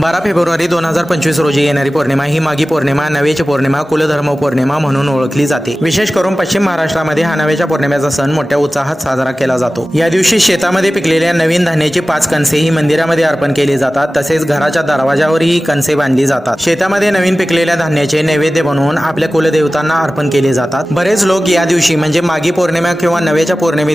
बारा फेब्रुवारी दोन हजार पंचवीस रोजी येणारी पौर्णिमा ही मागी पौर्णिमा नवेची पौर्णिमा कुलधर्म पौर्णिमा म्हणून ओळखली जाते. विशेष करून पश्चिम महाराष्ट्रामध्ये हा नव्याच्या पौर्णिमेचा सण मोठ्या उत्साहात साजरा केला जातो. या दिवशी शेतामध्ये पिकलेल्या नवीन धान्याची पाच कणसे ही मंदिरामध्ये अर्पण केली जातात तसेच घराच्या दरवाजावरही कणसे बांधली जातात. शेतामध्ये नवीन पिकलेल्या धान्याचे नैवेद्य बनवून आपल्या कुलदेवतांना अर्पण केले जातात. बरेच लोक या दिवशी म्हणजे मागी पौर्णिमा किंवा नव्याच्या पौर्णिमे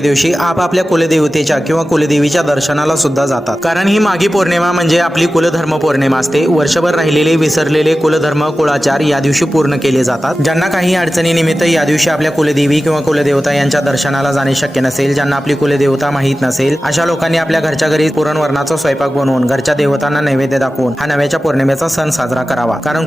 दिवशी आपापल्या कुलदेवतेच्या किंवा कुलदेवीच्या दर्शनाला सुद्धा जातात. कारण ही मागी पौर्णिमा म्हणजे आपली कुलधर्म पौर्णिमा. असते वर्षभर राहिलेले विसरलेले कुलधर्म कुळाचार या दिवशी पूर्ण केले जातात. ज्यांना काही अडचणी निमित्त या दिवशी आपल्या कुलदेवी किंवा कुलदेवता यांच्या दर्शनाला जाणे शक्य नसेल ज्यांना आपली कुलदेवता माहीत नसेल अशा लोकांनी आपल्या घरच्या घरी पुरणवर्णाचा स्वयंपाक बनवून घरच्या देवतांना नैवेद्य दाखवून हा नव्याच्या पौर्णिमेचा सण साजरा करावा. कारण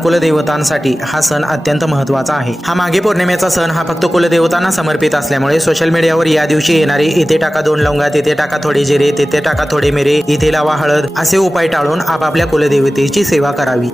कुलदेवतांसाठी हा सण अत्यंत महत्त्वाचा आहे. हा मागे पौर्णिमेचा सण हा फक्त कुलदेवतांना समर्पित असल्यामुळे सोशल मीडियावर या दिवशी येणारे इथे टाका दोन लवंगा तिथे टाका थोडे जिरे तिथे टाका थोडे मिरे इथे लावा हळद असे उपाय टाळून आपापल्या देवतेची सेवा करावी.